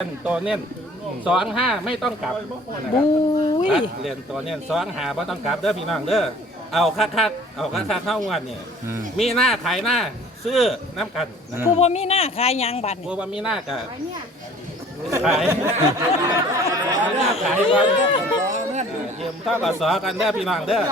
เล่นตัวเน้นสองห้าไม่ต้องกลับนะครับบุ้ยเรียนตัวเน้นสองห้าไม่ต้องกลับเด้อพี่น้องเด้อเอาคักคักๆเอาคักคักๆเข้างวดนี่อืมมีหน้าขายหน้าซื้อน้ำกันนะคผู้รับบ่มีหน้าขายหยังบัดเพนี่ราะว่ามีหน้ากับขายมีหน้าขายก่อนยืมท่อกับสอกันเด้อพี่น้องเด้อ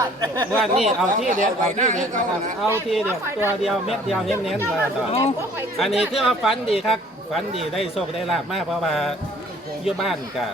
งวดนี้เอาที่เด็ดเอาที่เด็ดนะครับเอาที่เด็ดตัวเดียวเม็ดเดียวเน้นๆเลยต่อเอาอันนี้ที่ว่าฝันดีครับ ฝันดีได้โชคได้ลาบมากเพราะว่าอยู่บ้านกับ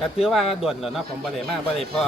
ก็ถือว่าด่วนแล้วเนาะผมบ่ได้มากบ่ได้พ่อ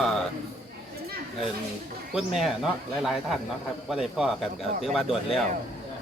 เอิ่มคุณแม่เนาะหลายๆท่านเนาะครับบ่ได้พ่อกันก็ถือว่าด่วนแล้ว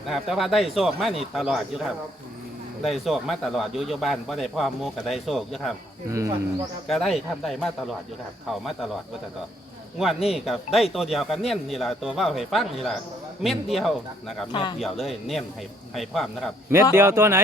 นะครับ แต่ว่าได้โชคมานี่ตลอดอยู่ครับ ได้โชคมาตลอดอยู่อยู่บ้านบ่ได้พ่อหมู่ก็ได้โชคอยู่ครับ อืมก็ได้ครับได้มาตลอดอยู่ครับ เข้ามาตลอดว่าแต่ต่องวดนี้กับได้ตัวเดียวกันเน้นนี่แหละตัวเว่าให้ฟังนี่แหละ เม็ดเดียวนะครับเม็ดเดียวเลยเน้นให้ให้พร้อมนะครับ เม็ดเดียวตัวไหน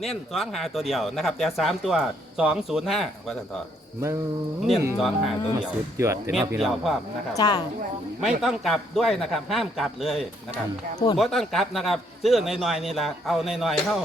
เน้นสองหาตัวเดียวนะครับ แต่สามตัวสองศูนย์ห้าว่าแต่ต่อมึงเน้นสองหาตัวเดียว สุดยอดแต่เม็เนาะดพี่เดีน้ยอวง พร้อมนะครับจ้า ไม่ต้องกลับด้วยนะครับ ห้ามกลับเลยนะครับพูดเพราะต้องกลับนะครับ ซื้อน้อยๆนี่แหละเอาน้อยๆเข้า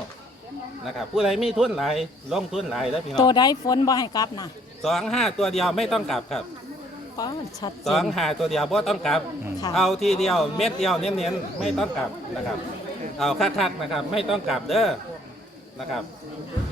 นะครับ ผู้ใดมีทุนหลายลงทุนหลายแล้วพี่น้อตัวงใดฝนบ่ให้กลับนะ สองห้าตัวเดียวไม่ต้องกลับครับ ป้าชัดเจสองนหาตัวเดียวบ่ต้องกลับ ค่ะเอาทีเดียวเม็ดเดียวเน้นๆไม่ต้องกลับนะครับ เอาคักๆนะครับ ไม่ต้องกลับเด้อนะครับ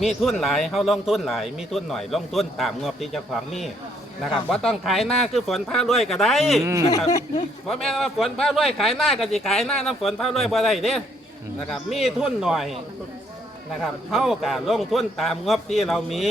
มีทุนหลายเฮาลงทุนหลาย มีทุนหน่อยลงทุนตามงบที่เจ้าของมีนะครับว่าต้องขายหน้าคือฝนผ้ารวยก็ได้นะครับเพราะแม้ว่าฝนผ้ารวยขายหน้าก็สิขายหน้าน้ำฝนผ้ารวยบ่ได้เด้นะครับ มีทุนหน่อยนะครับเท่ากับลงทุนตามงบที่เรามี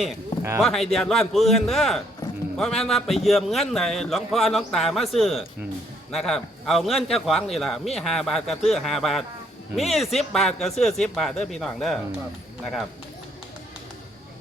ว่าให้เดือดร้อนผู้อื่นเด้ออืม เพราะแม้ว่าไปยืมเงินไหนหลวงพ่อหลวงตามาซื้ออืมนะครับ เอาเงินเจ้าของนี่ล่ะมีห้าบาทก็ซื้อห้าบาทอืมมีสิบบาทก็ซื้อสิบบาทเด้อพี่น้องเด้อออืมนะครับ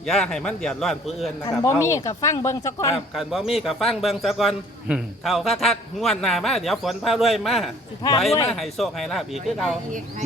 อย่าให้มันเดือดร้อนผู้อื่นนะคัคนรับบ่มีเอาก็ฟังเบิ่งซะก่อคนรับกันบ่มีกับฟังเบิ่งซะก่อนอืมเข้าคักๆงวดหน้ามาเดี๋ยวฝนพารวยมาสิพาไหลรวย มาให้โชคให้ลาบอีกคือเรา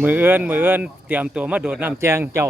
มือเอื้อนมือเอื้อนเตรียมตัวมาโดดน้ำแจงเจ้า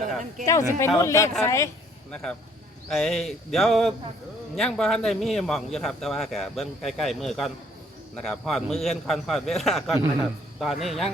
นะครับเจ้าสิไปรุ่นเลขไสนะครับ ไอเดี๋ยวยังบ่ทันได้มีหม่องอยู่ครับ แต่ว่าก็เบิ่งใกล้ๆมือก่อนนะครับฮอดมืออื่นก่อนฮอดเวลาก่อนนะครับ ตอนนี้ยัง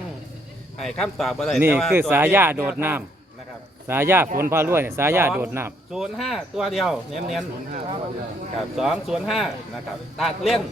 ให้คำตอบบ่ได้นี่แต่ว่คือตัวสายาเลขโดดน้นะครับสายาฝนพารวยเนี่ยสายาโดดน้ศูนย์ห้าตัวเดียวเน้นๆครับสองศูนย์ห้านะครับตัดเล่น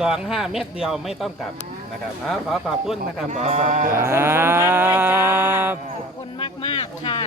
สองห้าเม็ดเดียวไม่ต้องกลับนะครับเอาขอขอบคุณนะครับขอขอบคุณำครขอบคุณมากเลยจ้าับขอบคุณมากๆค่ะ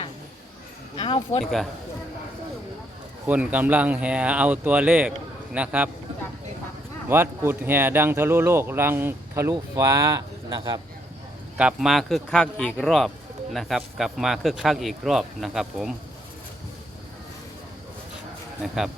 เอาฝน นี่ก็ คนกำลังแห่เอาตัวเลขนะครับ วัดกุดแห่ดังทะลุโลกรังทะลุฟ้านะครับ กลับมาคึกคักอีกรอบนะครับ กลับมาคึกคักอีกรอบนะครับผมนะครับ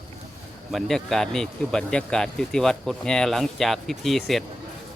บรรยากาศนี่คือบรรยากาศอยู่ที่วัดกุดแห่หลังจากพิธีเสร็จ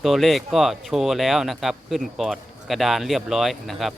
ตัวเลขก็โชว์แล้วนะครับ ขึ้นปอดกระดานเรียบร้อยนะครับ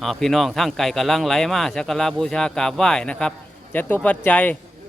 เอาพี่น้องทั้งไก่กำลังไหลมาสักการะบูชากราบไหว้นะครับจะตุปัจจัย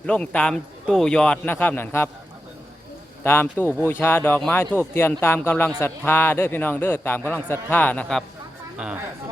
ลงตามตู้หยอดนะครับนั่นครับ ตามตู้บูชาดอกไม้ทูบเทียนตามกำลังศรัทธาเด้อพี่น้องเด้อตามกำลังศรัทธานะครับอ่า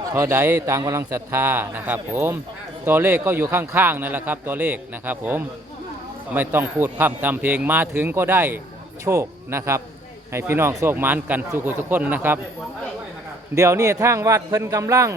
เท่าใดตามกำลังศรัทธานะครับผมตัวเลขก็อยู่ข้างๆนั่นแหละครับ ตัวเลขนะครับผมไม่ต้องพูดพร่ำทำเพลงมาถึงก็ได้โชคนะครับ ให้พี่น้องโชคมานกันสุขุทุกคนนะครับ เดี๋ยวนี้ทางวัดเพิ่นกำลัง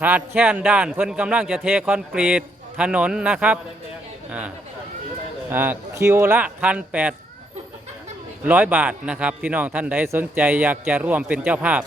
ขาดแคลนด้านเพิ่นกำลังจะเทคอนกรีตถนนนะครับ อ่าอ่าคิวละพันแปดร้อยบาทนะครับ พี่น้องท่านใดสนใจอยากจะร่วมเป็นเจ้าภาพ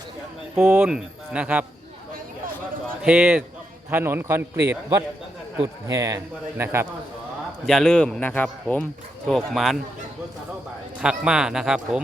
ปูนนะครับ เทถนนคอนกรีตวัดกุดแห่นะครับ อย่าลืมนะครับ ผมโชคหมานคักมานะครับ ผม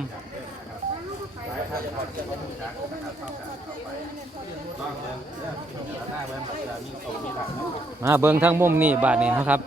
มาเบิงทั้งมุมนี่บาทนี้นะครับ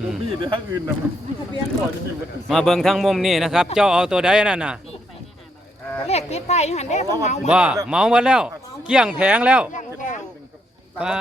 อืมมีดทางอื่นนะก่อนจะมีมาเบิ่งทั้งมุมนี่นะครับ เจ้าเอาตัวใดนั่นน่ะเลขติดป้ายอยู่หันเด้เพิ่นเมาว่าเมาหมดแล้ว เกลี้ยงแผงแล้วปา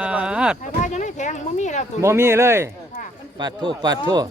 ดถ้าว่าจะไม่แพงบ่มีแล้วตัวบ่มีเลย ค่ะปัดทูบปัดทั่ว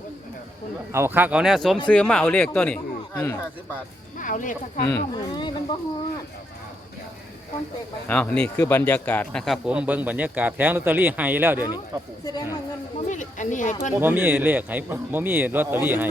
เอาคักเอาแน่สมซื้อมาเอาเลขตัวนี้อืมมาเอาเลขสักครั้อืงมเข้ามือมันบ่ฮอด ต้องเตกไปเอานี่คือบรรยากาศนะครับ ผมเบิ่งบรรยากาศแผงลอตเตอรี่ให้แล้วเดี๋ยวนี้แสดงว่าเงินบ่มีอันนี้ให้เพิ่นบ่มีเลขให้บ่มีลอตเตอรี่ให้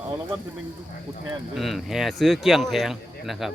เอาแล้ววันที่หนึ่งกูแทนอืมแห่ซื้อเกลี้ยงแผงนะครับ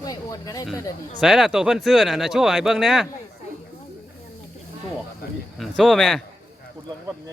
ช่วยโอนก็ได้เด้อเดี๋ยวนี้ใส่ละตัวเพิ่นซื้อน่ะนะโชว์ให้เบิ่งแหน่โซ่ตัวนี้อืมโซ่แม่กดรางวัลไง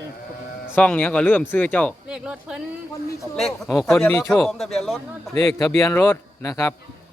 ซ่องหยังก็เลื่อมซื้อเจ้า เลขรถเพิ่นคนมีโชคเลขโอ้คนมีโชคทะเบียนรถเลขทะเบียนรถนะครับ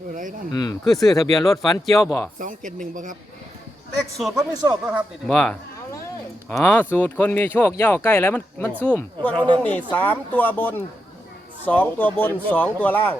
อะไรนั่นอืมคือซื้อทะเบียนรถฝันเจียวบ่สองเจ็ดหนึ่งป่ะครับเลขสูตรคนมีโชคก็ครับนี่บ่อ๋อสูตรคนมีโชคเหย่าใกล้แล้วมันมันซุ่มงวดวันหนึงนี่สามตัวบนสองตัวบนสองตัวล่าง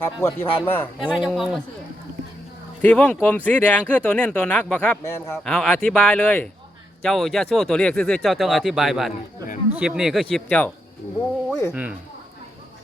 ครับงวดที่ผ่านมาแต่ว่าเจ้าของบ่ซื้อที่วงกลมสีแดงคือตัวเน้นตัวนักบ่ครับ แมนครับเอาอธิบายเลย เจ้าอย่าโซ่ตัวเลขซื่อๆเจ้าต้องอธิบายบัดนคลิปนี้ก็คลิปเจ้า โอ้ยอืมเ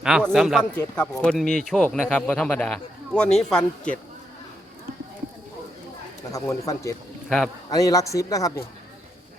อางวดนี้สำหรับ ฟันเจ็ดครับผมคนมีโชคนะครับบ่ธรรมดางวดนี้ฟันเจ็ดนะครับงวดนี้ฟันเจ็ดครับอันนี้หลักสิบนะครับนี่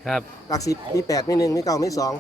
ครับหลักสิบมีแปดมีหนึ่งมีเก้ามีสอง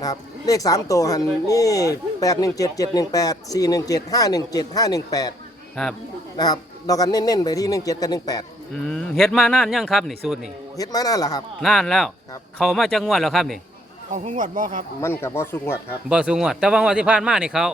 นะครับเลขสามตัวหันนี่แปดหนึ่งเจ็ดเจ็ดหนึ่งแปดสี่หนึ่งเจ็ดห้าหนึ่งเจ็ดห้าหนึ่งแปดครับนะครับเรากันเน้นๆไปที่หนึ่งเจ็ดกับหนึ่งแปดอืมเฮ็ดมานานยังครับนี่สูตรนี่เฮ็ดมานั่นแหละครับ นานแล้ว ครับ เขามาจังงวดแล้วครับนี่เอาของวัดบ่ครับ มันกับบอสุงวดครับบ่สูงวดแต่ว่างวดที่ผ่านมานี่เขา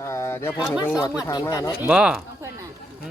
อ่าเดี๋ยวผมไปเบิ่งงวดที่ผ่านมาเนาะบ่ของเพิ่นน่ะอื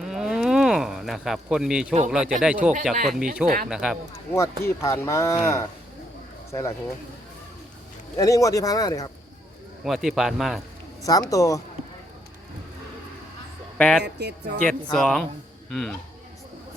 มนะครับ คนมีโชคเราจะได้โชคจากคนมีโชคนะครับ งวดที่ผ่านมาอืมใช่หลักหัวอันนี้งวดที่ผ่านมาเลยครับงวดที่ผ่านมาสามตัวแปดเจ็ดสองอืม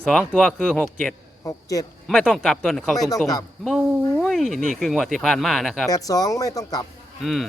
สองตัวคือหกเจ็ดหกเจ็ด ไม่ต้องกลับตัวเข้าไม่ตต้องรงกลับ ๆโอ้ยนี่คืองวดที่ผ่านมานะครับ แปดสองไม่ต้องกลับ อืม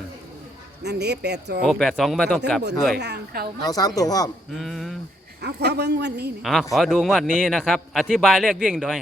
นั่นเด้แปดสองโอ้แปดสองไม่ต้องกลับด้วย เขามาเอาสามตัวพร้อมอืมเอาขอเบิ่งวันนี้นี่อ่าขอดูงวดนี้นะครับ อธิบายเลขวิ่งโดย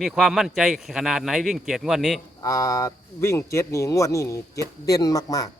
มีความมั่นใจขนาดไหนวิ่งเจ็ดงวดนี้อ่าวิ่งเจ็ดนี่งวดนี้นี่เจ็ดเด่นมาก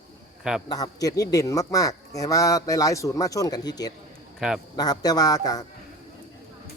ครับ ๆนะครับเจ็ดนี่เด่นมากๆเห็นว่าหลายๆศูนย์มาชนกันที่เจ็ดครับ นะครับ แต่ว่ากับ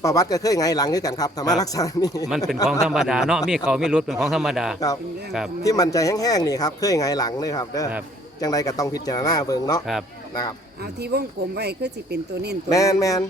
ประวัติก็เคยไงหลังด้วยกันครับธรรมครับรักษานี่มันเป็นของธรรมดาเนาะมีเขามีรุดเป็นของธรรมดา ครับ เป็นเรื่องครับ ธรรมดาที่มันใจแห้งๆนี่ครับเคยไงหลังเลยครับเด้อครับ จังใดก็ต้องพิจารณาเบิ่งเนาะครับ นะครับ เอาที่วงกลมไว้คือสิเป็นตัวเน้นตัวแมนแมน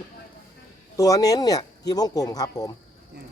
ตัวเน้นเนี่ยที่วงกลมครับผมจ้ะ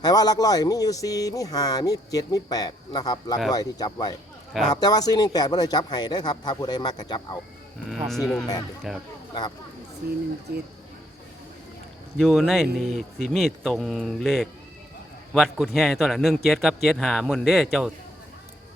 ให้ว่าหลักร้อยมีอยู่สี่มีห้ามีเจ็ดมีแปดนะครับหลักร้อยที่จับไว้คนะครัรับบแต่ว่าซีหนึ่งแปดไม่ได้จับให้ได้อครับถ้าผู้ใดมักก็จับเอา อืมสี่หนึ่งแปด ครับ นะครับ สี่หนึ่งเจ็ดอยู่ในนี่สิมีตรงเลข วัดกุดแห่ตัวละหนึ่งเจ็ดกับเจ็ดหามุนเด้เจ้า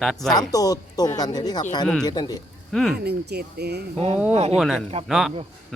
ตัดไว้ สามตัวตรงกันเท่าที่ครับขายหนึ่งเจ็ดนั่นเด็อืม ห้าหนึ่งเจ็ดเด้โอ้โอ้นั่นเนาะ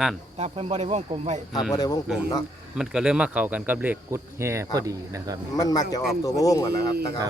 นั่น ตาเพิ่นบ่ได้วงกลมไว้ถ้าผู้ใดวงกลมเนาะมันก็เลยมาเข้ากันกับเลขกุดแห่พอดีนะครับ มันมักจะออกตัววงก่อนแหละครับตะเกา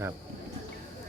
ครับ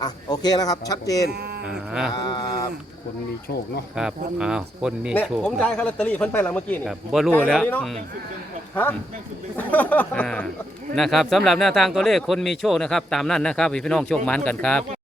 อะโอเคนะครับ ชัดเจน อ่า ขอบคุณค่ะ คนมีโชคเนาะครับอ้าวคนมีเนี่ยโชคผมจ่ายค่าลอตเตอรี่เพิ่นไปแล้วเมื่อกี้นี่ครับบ่รู้แล้วจ่ายเดี๋ยนี้เนาะอืมฮะอ่านะครับสำหรับแนวทางตัวเลขคนมีโชคนะครับ ตามนั้นนะครับพี่น้องโชคหมานกันครับ